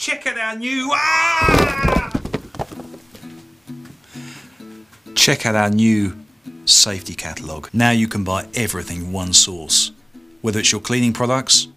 check out our new. Ah! Check out our new safety catalogue. Now you can buy everything one source, whether it's your cleaning products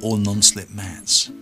or non-slip mats.